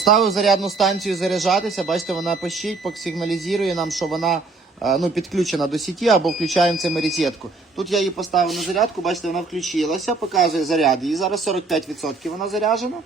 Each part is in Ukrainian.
Ставив зарядну станцію заряджатися, бачите, вона пищить, сигналізує нам, що вона е, ну, підключена до сіті або включаємо цим розетку. Тут я її поставив на зарядку, бачите, вона включилася, показує заряд. Її зараз 45% вона заряджена.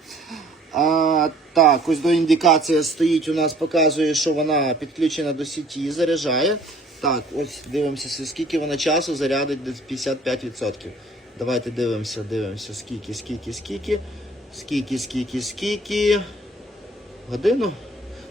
А, так, ось до індикація стоїть у нас, показує, що вона підключена до сіті, заряджає. Так, ось дивимося, скільки вона часу зарядить 55%. Давайте дивимося, дивимося, скільки, скільки, скільки, скільки, скільки, скільки. Годину.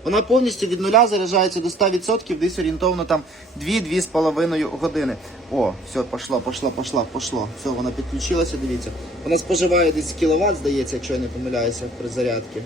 Вона повністю від нуля заряджається до 100%, десь орієнтовно там 2-2,5 години. О, все, пошло, пошло, пошло, пошло. Все, вона підключилася, дивіться. Вона споживає десь кіловат, здається, якщо я не помиляюся, при зарядці.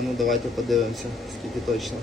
Ну давайте подивимося, скільки точно.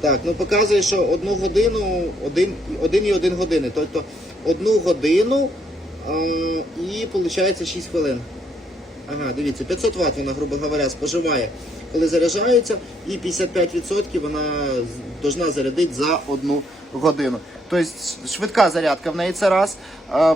Так, ну показує, що одну годину, один, один і один години. Тобто одну годину а, і виходить 6 хвилин. Ага, дивіться, 500 Вт вона, грубо говоря, споживає, коли заряджається, і 55% вона должна зарядити за одну годину. Тобто швидка зарядка в неї це раз.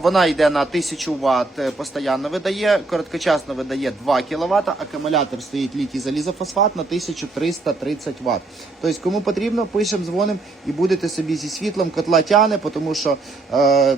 Вона йде на 1000 Вт е, постійно видає, короткочасно видає 2 кВт, акумулятор стоїть літій залізофосфат на 1330 Вт. Тобто, кому потрібно, пишемо, дзвонимо і будете собі зі світлом котла тяне, тому що е,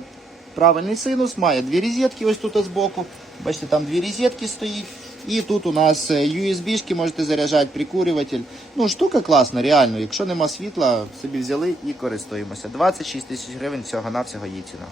правильний синус має дві розетки ось тут збоку. Бачите, там дві розетки стоїть. І тут у нас USB-шки можете заряджати, прикурюватель. Ну, штука класна, реально. Якщо нема світла, собі взяли і користуємося. 26 тисяч гривень всього-навсього її ціна.